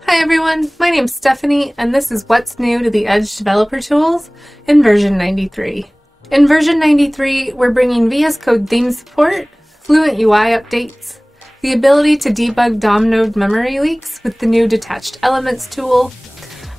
Hi everyone, my name's Stephanie and this is what's new to the Edge Developer Tools in version 93. In version 93, we're bringing VS Code theme support, Fluent UI updates, the ability to debug DOM node memory leaks with the new Detached Elements tool,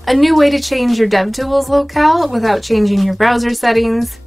a new way to change your DevTools locale without changing your browser settings,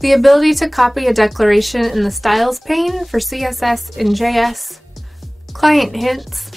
the ability to copy a declaration in the Styles pane for CSS and JS, client hints,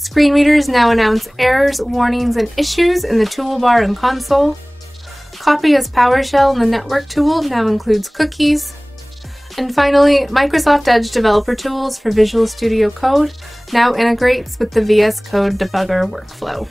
Screen readers now announce errors, warnings, and issues in the toolbar and console. Copy as PowerShell in the network tool now includes cookies. And finally, Microsoft Edge Developer Tools for Visual Studio Code now integrates with the VS Code debugger workflow.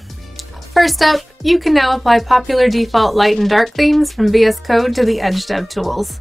First up, you can now apply popular default light and dark themes from VS Code to the Edge Dev tools.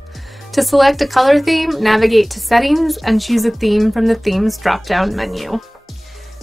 To select a color theme, navigate to Settings and choose a theme from the Themes drop-down menu.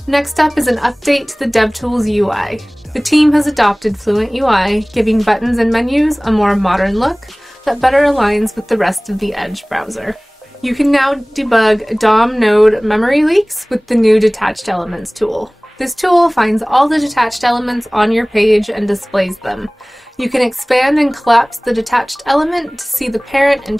Next up is an update to the DevTools UI. The team has adopted Fluent UI, giving buttons and menus a more modern look that better aligns with the rest of the Edge browser. You can now debug DOM node memory leaks with the new Detached Elements tool. This tool finds all the detached elements on your page and displays them. You can expand and collapse the detached element to see the parent and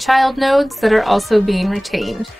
child nodes that are also being retained.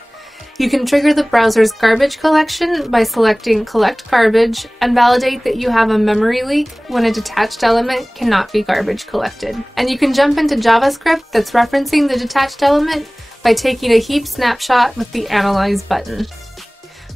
You can trigger the browser's garbage collection by selecting Collect Garbage and validate that you have a memory leak when a detached element cannot be garbage collected. And you can jump into JavaScript that's referencing the detached element by taking a heap snapshot with the Analyze button.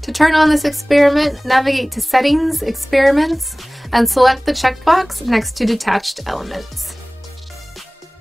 To turn on this experiment, navigate to Settings, Experiments, and select the checkbox next to Detached Elements.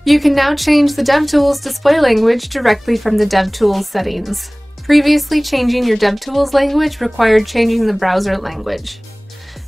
You can now change the DevTools display language directly from the DevTools settings. Previously, changing your DevTools language required changing the browser language.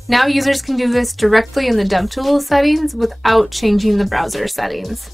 Now users can do this directly in the DevTools settings without changing the browser settings.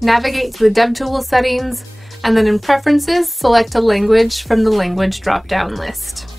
Navigate to the DevTools settings, and then in Preferences, select a language from the language drop-down list.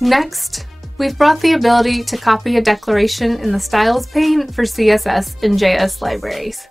Next, we've brought the ability to copy a declaration in the Styles pane for CSS and JS libraries.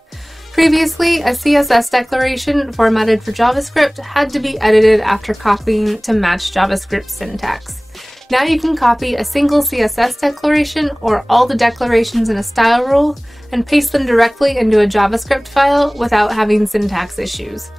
Previously, a CSS declaration formatted for JavaScript had to be edited after copying to match JavaScript syntax. Now you can copy a single CSS declaration or all the declarations in a style rule and paste them directly into a JavaScript file without having syntax issues.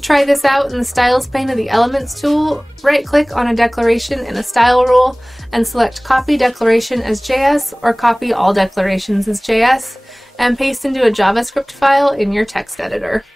To try this out in the Styles pane of the Elements tool, right-click on a declaration in a style rule and select Copy Declaration as JS or Copy All Declarations as JS and paste into a JavaScript file in your text editor.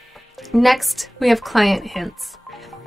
Next, we have client hints.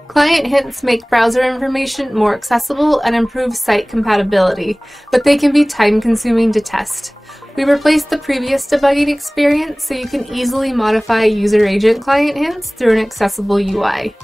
Client hints make browser information more accessible and improve site compatibility, but they can be time consuming to test. We replaced the previous debugging experience so you can easily modify user agent client hints through an accessible UI.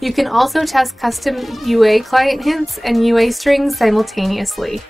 You can also test custom UA client hints and UA strings simultaneously.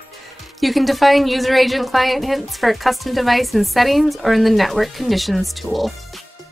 You can define user agent client hints for a custom device in settings or in the network conditions tool.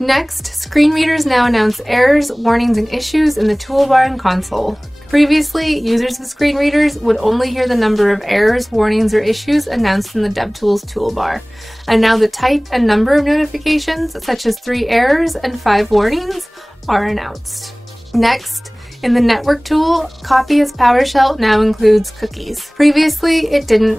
Next, screen readers now announce errors, warnings, and issues in the toolbar and console. Previously, users of screen readers would only hear the number of errors, warnings, or issues announced in the DevTools toolbar, and now the type and number of notifications, such as three errors and five warnings, are announced. Next, in the network tool, copy as PowerShell now includes cookies. Previously, it didn't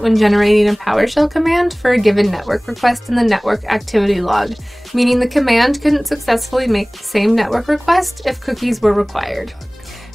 when generating a PowerShell command for a given network request in the network activity log, meaning the command couldn't successfully make the same network request if cookies were required.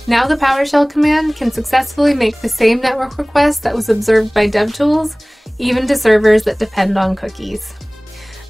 Now the PowerShell command can successfully make the same network request that was observed by DevTools, even to servers that depend on cookies.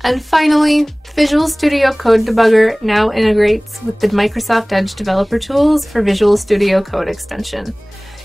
And finally, Visual Studio Code Debugger now integrates with the Microsoft Edge developer tools for Visual Studio Code extension.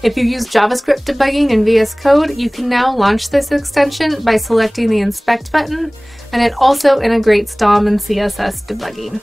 If you use JavaScript debugging in VS Code, you can now launch this extension by selecting the Inspect button, and it also integrates DOM and CSS debugging.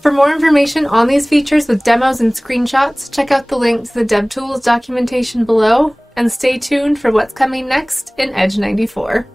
For more information on these features with demos and screenshots, check out the link to the DevTools documentation below, and stay tuned for what's coming next in Edge 94.